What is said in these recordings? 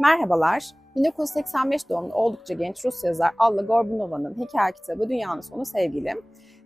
Merhabalar. 1985 doğumlu oldukça genç Rus yazar Alla Gorbunova'nın hikaye kitabı Dünyanın Sonu Sevgilim.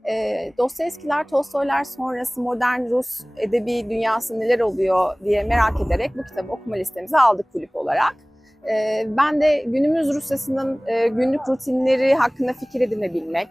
E, Dostoyevskiler, Tolstoylar sonrası modern Rus edebi dünyası neler oluyor diye merak ederek bu kitabı okuma listemize aldık kulüp olarak. E, ben de günümüz Rusyası'nın e, günlük rutinleri hakkında fikir edinebilmek,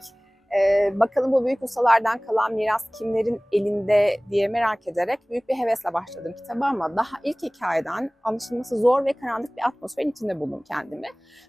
e, bakalım bu büyük ustalardan kalan miras kimlerin elinde diye merak ederek büyük bir hevesle başladım kitabı ama daha ilk hikayeden anlaşılması zor ve karanlık bir atmosferin içinde buldum kendimi.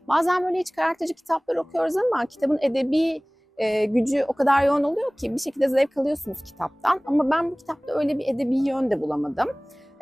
Bazen böyle iç karartıcı kitaplar okuyoruz ama kitabın edebi e, gücü o kadar yoğun oluyor ki bir şekilde zevk alıyorsunuz kitaptan. Ama ben bu kitapta öyle bir edebi yön de bulamadım.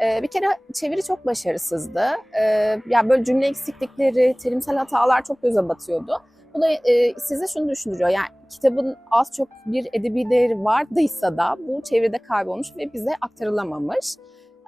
E, bir kere çeviri çok başarısızdı. E, ya böyle cümle eksiklikleri, terimsel hatalar çok göze batıyordu. Bu da e, size şunu düşündürüyor. Yani kitabın az çok bir edebi değeri vardıysa da bu çeviride kaybolmuş ve bize aktarılamamış.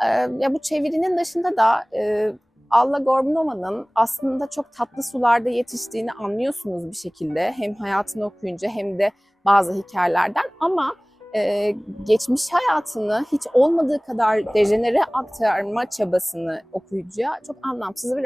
E, ya bu çevirinin dışında da e, Alla Gorbunova'nın aslında çok tatlı sularda yetiştiğini anlıyorsunuz bir şekilde. Hem hayatını okuyunca hem de bazı hikayelerden ama e, geçmiş hayatını hiç olmadığı kadar dejenere aktarma çabasını okuyucuya çok anlamsız ve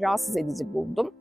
rahatsız edici buldum.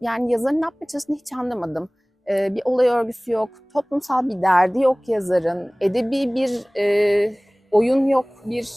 Yani yazarın ne yapmaya çalıştığını hiç anlamadım. Bir olay örgüsü yok, toplumsal bir derdi yok yazarın, edebi bir oyun yok, bir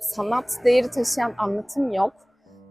sanat değeri taşıyan anlatım yok.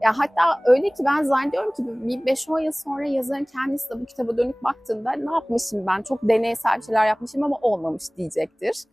Ya hatta öyle ki ben zannediyorum ki bir 5-10 yıl sonra yazarın kendisi de bu kitaba dönüp baktığında ne yapmışım ben çok deneysel bir şeyler yapmışım ama olmamış diyecektir.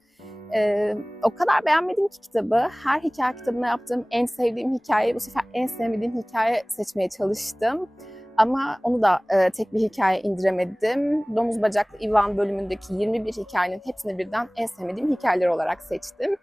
Ee, o kadar beğenmedim ki kitabı. Her hikaye kitabına yaptığım en sevdiğim hikaye, bu sefer en sevmediğim hikaye seçmeye çalıştım. Ama onu da e, tek bir hikaye indiremedim. Domuz Bacaklı Ivan bölümündeki 21 hikayenin hepsini birden en sevmediğim hikayeler olarak seçtim.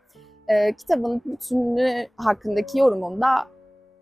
E, kitabın bütünlüğü hakkındaki yorumumda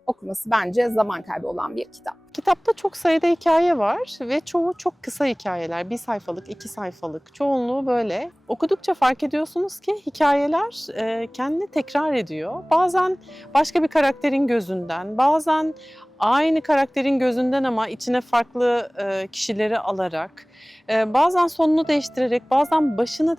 okuması bence zaman kaybı olan bir kitap. Kitapta çok sayıda hikaye var ve çoğu çok kısa hikayeler. Bir sayfalık, iki sayfalık. Çoğunluğu böyle. Okudukça fark ediyorsunuz ki hikayeler e, kendini tekrar ediyor. Bazen başka bir karakterin gözünden, bazen aynı karakterin gözünden ama içine farklı e, kişileri alarak, e, bazen sonunu değiştirerek, bazen başını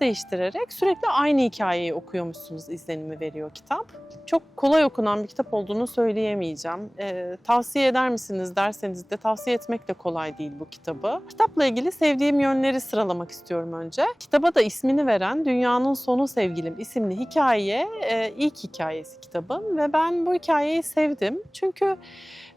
değiştirerek sürekli aynı hikayeyi okuyormuşsunuz izlenimi veriyor kitap. Çok kolay okunan bir kitap olduğunu söyleyemeyeceğim. E, tavsiye eder misiniz derseniz de tavsiye etmek de kolay değil bu kitabı. Kitapla ilgili sevdiğim yönleri sıralamak istiyorum önce. Kitaba da ismini veren Dünyanın Sonu Sevgilim isimli hikaye e, ilk hikayesi kitabın ve ben bu hikayeyi sevdim. Çünkü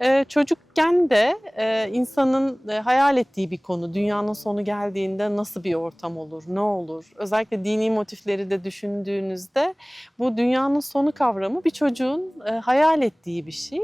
ee, çocukken de e, insanın e, hayal ettiği bir konu, dünyanın sonu geldiğinde nasıl bir ortam olur, ne olur? Özellikle dini motifleri de düşündüğünüzde bu dünyanın sonu kavramı bir çocuğun e, hayal ettiği bir şey.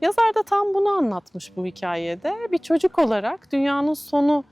Yazar da tam bunu anlatmış bu hikayede. Bir çocuk olarak dünyanın sonu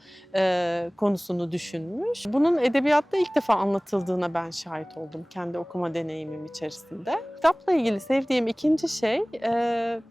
konusunu düşünmüş. Bunun edebiyatta ilk defa anlatıldığına ben şahit oldum kendi okuma deneyimim içerisinde. Kitapla ilgili sevdiğim ikinci şey,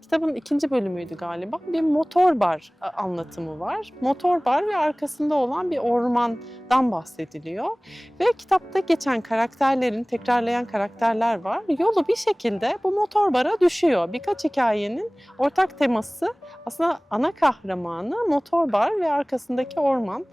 kitabın ikinci bölümü bölümüydü galiba. Bir motor bar anlatımı var. Motor bar ve arkasında olan bir ormandan bahsediliyor. Ve kitapta geçen karakterlerin, tekrarlayan karakterler var. Yolu bir şekilde bu motor bara düşüyor. Birkaç hikayenin ortak teması aslında ana kahramanı motor bar ve arkasındaki orman.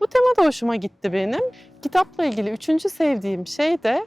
Bu tema da hoşuma gitti benim. Kitapla ilgili üçüncü sevdiğim şey de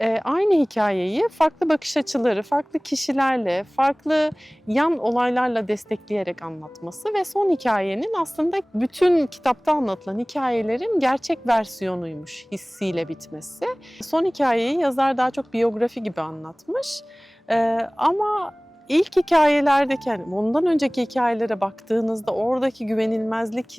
e, aynı hikayeyi farklı bakış açıları, farklı kişilerle, farklı yan olaylarla destekleyerek anlatması ve son hikayenin aslında bütün kitapta anlatılan hikayelerin gerçek versiyonuymuş hissiyle bitmesi. Son hikayeyi yazar daha çok biyografi gibi anlatmış. E, ama İlk hikayelerdeki, yani ondan önceki hikayelere baktığınızda, oradaki güvenilmezlik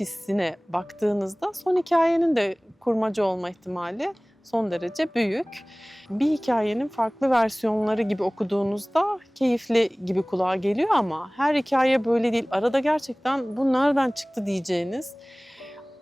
hissine baktığınızda son hikayenin de kurmacı olma ihtimali son derece büyük. Bir hikayenin farklı versiyonları gibi okuduğunuzda keyifli gibi kulağa geliyor ama her hikaye böyle değil. Arada gerçekten bu nereden çıktı diyeceğiniz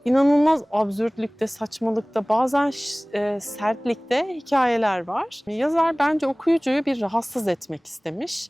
inanılmaz absürtlükte, saçmalıkta, bazen e, sertlikte hikayeler var. Yazar bence okuyucuyu bir rahatsız etmek istemiş.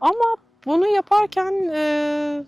Ama bunu yaparken e,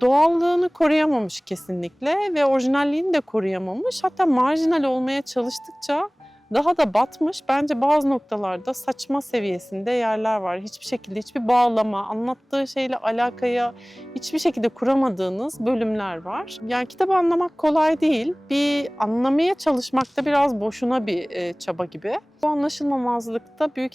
doğallığını koruyamamış kesinlikle ve orijinalliğini de koruyamamış. Hatta marjinal olmaya çalıştıkça daha da batmış. Bence bazı noktalarda saçma seviyesinde yerler var. Hiçbir şekilde hiçbir bağlama, anlattığı şeyle alakaya hiçbir şekilde kuramadığınız bölümler var. Yani kitabı anlamak kolay değil. Bir anlamaya çalışmakta biraz boşuna bir e, çaba gibi. Bu anlaşılmamazlıkta büyük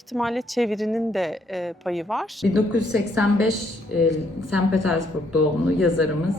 ihtimalle çevirinin de e, payı var. 1985 e, St. Petersburg doğumlu yazarımız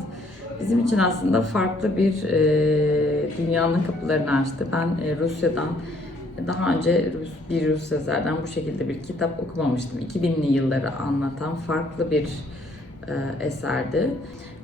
bizim için aslında farklı bir e, dünyanın kapılarını açtı. Ben e, Rusya'dan daha önce Rus, bir Rus yazardan bu şekilde bir kitap okumamıştım. 2000'li yılları anlatan farklı bir e, eserdi.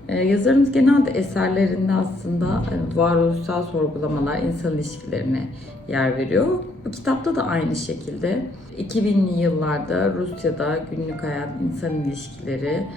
E, yazarımız genelde eserlerinde aslında e, varoluşsal sorgulamalar, insan ilişkilerine yer veriyor. Bu kitapta da aynı şekilde 2000'li yıllarda Rusya'da günlük hayat, insan ilişkileri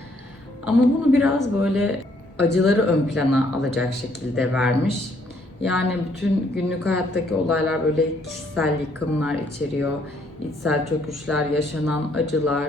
ama bunu biraz böyle acıları ön plana alacak şekilde vermiş. Yani bütün günlük hayattaki olaylar böyle kişisel yıkımlar içeriyor, içsel çöküşler, yaşanan acılar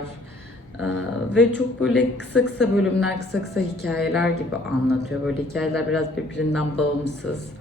ve çok böyle kısa kısa bölümler, kısa kısa hikayeler gibi anlatıyor. Böyle hikayeler biraz birbirinden bağımsız,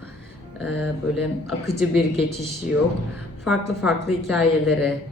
böyle akıcı bir geçişi yok. Farklı farklı hikayelere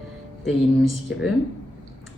değinmiş gibi.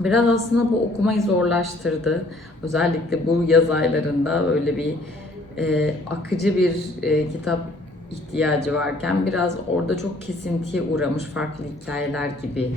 Biraz aslında bu okumayı zorlaştırdı. Özellikle bu yaz aylarında öyle bir e, akıcı bir e, kitap ihtiyacı varken biraz orada çok kesintiye uğramış farklı hikayeler gibi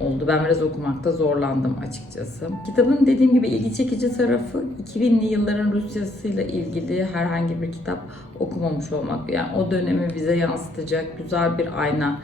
oldu. Ben biraz okumakta zorlandım açıkçası. Kitabın dediğim gibi ilgi çekici tarafı 2000'li yılların Rusyasıyla ilgili herhangi bir kitap okumamış olmak. Yani o dönemi bize yansıtacak güzel bir ayna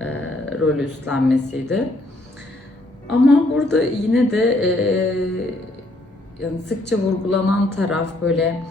e, rolü üstlenmesiydi. Ama burada yine de e, yani sıkça vurgulanan taraf böyle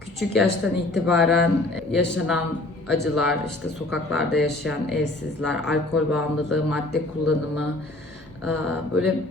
küçük yaştan itibaren yaşanan acılar, işte sokaklarda yaşayan evsizler, alkol bağımlılığı, madde kullanımı, e, böyle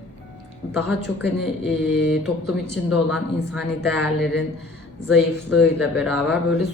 daha çok hani e, toplum içinde olan insani değerlerin zayıflığıyla beraber böyle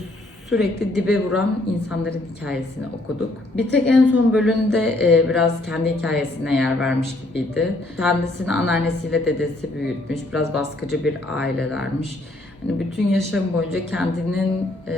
sürekli dibe vuran insanların hikayesini okuduk. Bir tek en son bölümde e, biraz kendi hikayesine yer vermiş gibiydi. Kendisini anneannesiyle dedesi büyütmüş, biraz baskıcı bir ailelermiş. Hani bütün yaşam boyunca kendinin e,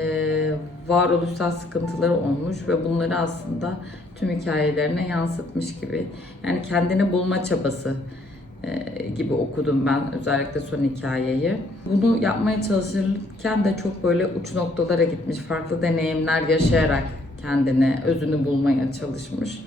varoluşsal sıkıntıları olmuş ve bunları aslında tüm hikayelerine yansıtmış gibi. Yani kendini bulma çabası gibi okudum ben özellikle son hikayeyi. Bunu yapmaya çalışırken de çok böyle uç noktalara gitmiş, farklı deneyimler yaşayarak kendine, özünü bulmaya çalışmış.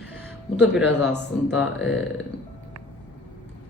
Bu da biraz aslında e,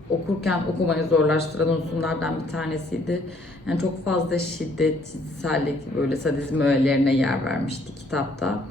okurken okumayı zorlaştıran unsurlardan bir tanesiydi. Yani çok fazla şiddet, cinsellik, böyle sadizm öğelerine yer vermişti kitapta.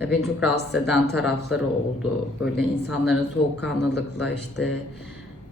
E, Beni çok rahatsız eden tarafları oldu. Böyle insanların soğukkanlılıkla işte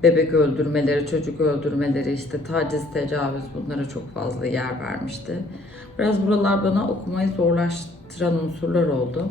bebek öldürmeleri, çocuk öldürmeleri, işte taciz, tecavüz bunlara çok fazla yer vermişti. Biraz buralar bana okumayı zorlaştıran unsurlar oldu.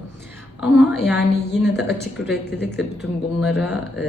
Ama yani yine de açık yüreklilikle bütün bunlara e,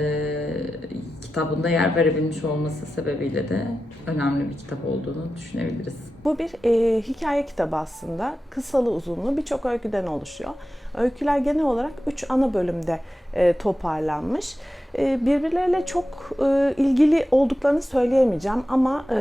kitabında yer verebilmiş olması sebebiyle de önemli bir kitap olduğunu düşünebiliriz. Bu bir e, hikaye kitabı aslında. Kısalı uzunlu birçok öyküden oluşuyor. Öyküler genel olarak üç ana bölümde e, toparlanmış. E, birbirleriyle çok e, ilgili olduklarını söyleyemeyeceğim ama e,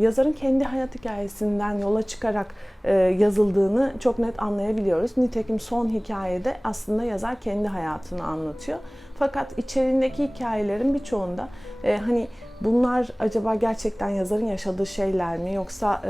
yazarın kendi hayat hikayesinden yola çıkarak e, yazıldığını çok net anlayabiliyoruz. Nitekim son hikayede aslında yazar kendi hayatını anlatıyor. Fakat içeriğindeki hikayelerin birçoğunda hani bunlar acaba gerçekten yazarın yaşadığı şeyler mi yoksa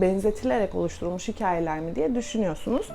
benzetilerek oluşturulmuş hikayeler mi diye düşünüyorsunuz.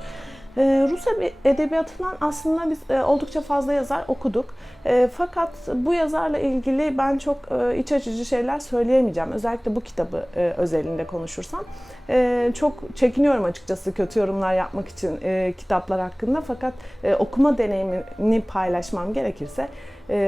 E, Rus edebiyatından aslında biz e, oldukça fazla yazar okuduk. E, fakat bu yazarla ilgili ben çok e, iç açıcı şeyler söyleyemeyeceğim. Özellikle bu kitabı e, özelinde konuşursam. E, çok çekiniyorum açıkçası kötü yorumlar yapmak için kitaplar hakkında. Fakat okuma deneyimini paylaşmam gerekirse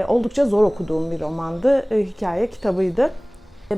oldukça zor okuduğum bir romandı. Hikaye kitabıydı.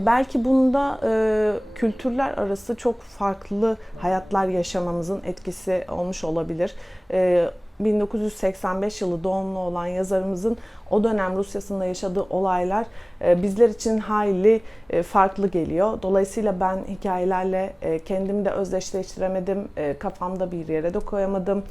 Belki bunda e, kültürler arası çok farklı hayatlar yaşamamızın etkisi olmuş olabilir. E, 1985 yılı doğumlu olan yazarımızın o dönem Rusya'sında yaşadığı olaylar e, bizler için hayli e, farklı geliyor. Dolayısıyla ben hikayelerle e, kendimi de özdeşleştiremedim, kafamda bir yere de koyamadım.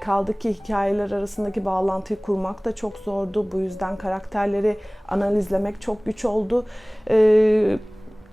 Kaldı ki hikayeler arasındaki bağlantıyı kurmak da çok zordu. Bu yüzden karakterleri analizlemek çok güç oldu.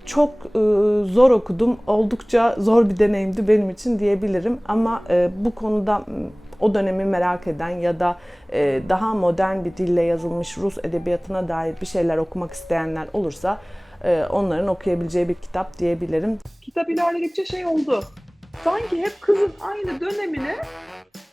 Çok e, zor okudum. Oldukça zor bir deneyimdi benim için diyebilirim. Ama e, bu konuda o dönemi merak eden ya da e, daha modern bir dille yazılmış Rus edebiyatına dair bir şeyler okumak isteyenler olursa e, onların okuyabileceği bir kitap diyebilirim. kitap ilerledikçe şey oldu. Sanki hep kızın aynı dönemini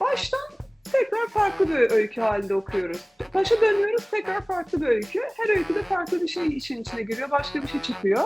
baştan tekrar farklı bir öykü halinde okuyoruz. Başa dönüyoruz tekrar farklı bir öykü. Her öyküde farklı bir şey işin içine giriyor. Başka bir şey çıkıyor.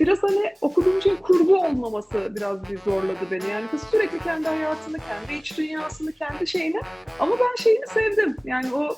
Biraz hani okuduğum şeyin kurgu olmaması biraz bir zorladı beni. Yani kız sürekli kendi hayatını, kendi iç dünyasını, kendi şeyini. Ama ben şeyini sevdim. Yani o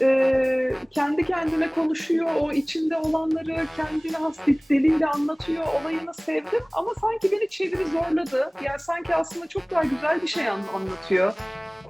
e, kendi kendine konuşuyor, o içinde olanları kendine has diliyle anlatıyor, olayını sevdim ama sanki beni çeviri zorladı. Yani sanki aslında çok daha güzel bir şey an- anlatıyor.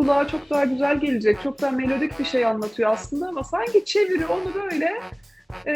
Kulağa çok daha güzel gelecek, çok daha melodik bir şey anlatıyor aslında ama sanki çeviri onu böyle e,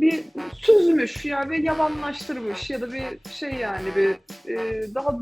bir süzmüş ya ve yavanlaştırmış ya da bir şey yani bir e, daha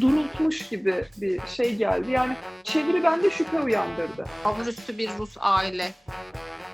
durultmuş gibi bir şey geldi. Yani çeviri bende şüphe uyandırdı. Avrustu bir Rus aile.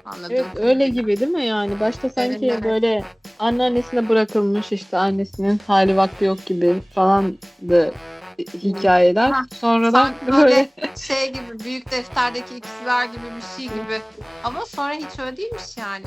Anladım. Evet öyle gibi değil mi yani? Başta sanki Evet, evet. böyle anneannesine bırakılmış işte annesinin hali vakti yok gibi falandı hikayeler. Ha, Sonradan böyle şey gibi büyük defterdeki ikizler gibi bir şey gibi. Ama sonra hiç öyle değilmiş yani.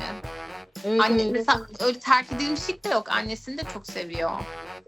evet, Anne evet. mesela öyle terk edilmişlik de yok. Annesini de çok seviyor.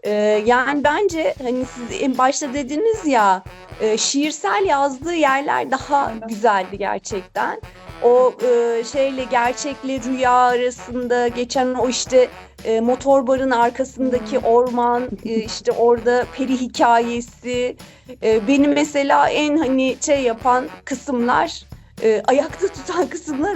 Ee, yani bence hani siz en başta dediniz ya e, şiirsel yazdığı yerler daha güzeldi gerçekten. O e, şeyle gerçekle rüya arasında geçen o işte e, motor barın arkasındaki orman e, işte orada peri hikayesi e, beni mesela en hani şey yapan kısımlar e, ayakta tutan kısımlar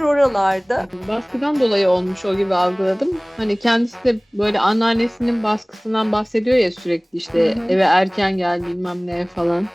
oralarda. baskıdan dolayı olmuş o gibi algıladım. Hani kendisi de böyle anneannesinin baskısından bahsediyor ya sürekli işte Hı hı. eve erken gel bilmem ne falan.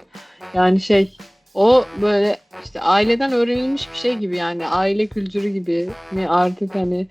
Yani şey o böyle işte aileden öğrenilmiş bir şey gibi yani aile kültürü gibi mi artık hani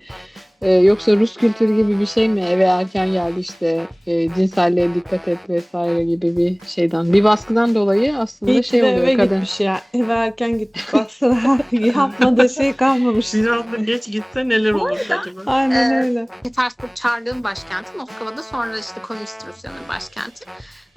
e, yoksa Rus kültürü gibi bir şey mi eve erken geldi işte e, cinselliğe dikkat et vesaire gibi bir şeyden bir baskıdan dolayı aslında İyi şey oluyor eve kadın. gitmiş ya. Eve erken gitmiş. Baksana yapmadığı şey kalmamış. Biraz da geç gitse neler olur acaba? Aynen Ee, öyle. Petersburg Çarlığın başkenti, Moskova'da sonra işte Komünist Rusya'nın başkenti.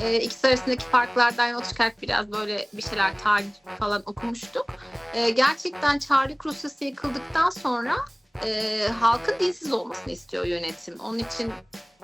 Ee, ikisi arasındaki farklardan yol çıkarak biraz böyle bir şeyler tarih falan okumuştuk. Ee, gerçekten Çarlık Rusyası yıkıldıktan sonra e, halkın dinsiz olmasını istiyor yönetim. Onun için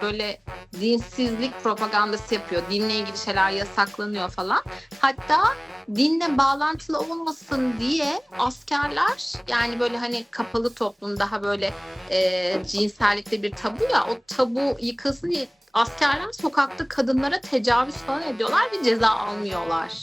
böyle dinsizlik propagandası yapıyor. Dinle ilgili şeyler yasaklanıyor falan. Hatta dinle bağlantılı olmasın diye askerler yani böyle hani kapalı toplum daha böyle e, cinsellikte bir tabu ya o tabu yıkılsın diye askerler sokakta kadınlara tecavüz falan ediyorlar ve ceza almıyorlar.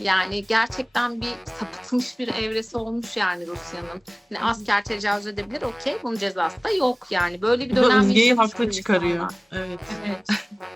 Yani gerçekten bir sapıtmış bir evresi olmuş yani Rusya'nın. Yani asker tecavüz edebilir okey bunun cezası da yok yani. Böyle bir dönem Özge'yi yaşamış haklı çıkarıyor. insanlar. Evet. Evet.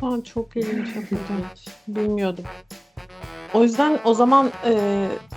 Aa, çok ilginç hakikaten. Bilmiyordum. O yüzden o zaman e,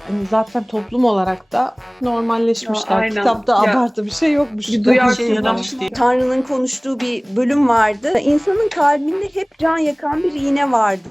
hani zaten toplum olarak da normalleşmişler. Ya, aynen. Kitapta Ya, abartı bir şey yokmuş. bir duyarsızlık. şey yaramış. Tanrı'nın konuştuğu bir bölüm vardı. İnsanın kalbinde hep can yakan bir iğne vardı.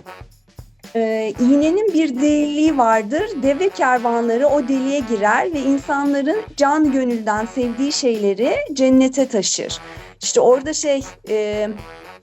Ee, iğnenin bir deliliği vardır. Deve kervanları o deliğe girer ve insanların can gönülden sevdiği şeyleri cennete taşır. İşte orada şey e,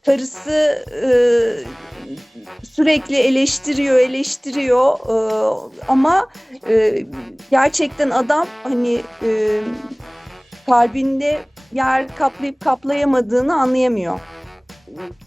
karısı e, sürekli eleştiriyor, eleştiriyor e, ama e, gerçekten adam hani e, kalbinde yer kaplayıp kaplayamadığını anlayamıyor.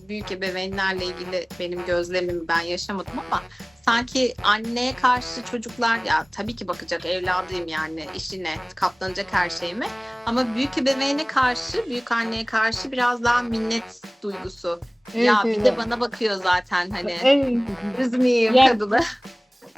büyük ebeveynlerle ilgili benim gözlemimi ben yaşamadım ama sanki anneye karşı çocuklar ya tabii ki bakacak evladıyım yani işine katlanacak her şeyime ama büyük ebeveyne karşı büyük anneye karşı biraz daha minnet duygusu. Evet, ya bir evet. de bana bakıyor zaten hani En, üzmeyeyim Ya- kadını.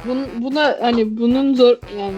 bun, buna hani bunun zor yani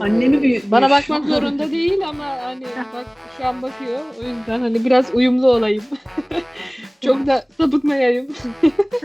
Annemi büyütmüş. Bana bakmak zorunda değil ama hani bak şu an bakıyor. O yüzden hani biraz uyumlu olayım. Çok da sapıtmayayım.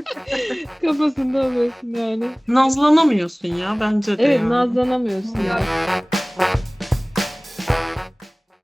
Kafasında oluyorsun yani. Nazlanamıyorsun ya bence de Evet yani. nazlanamıyorsun yani.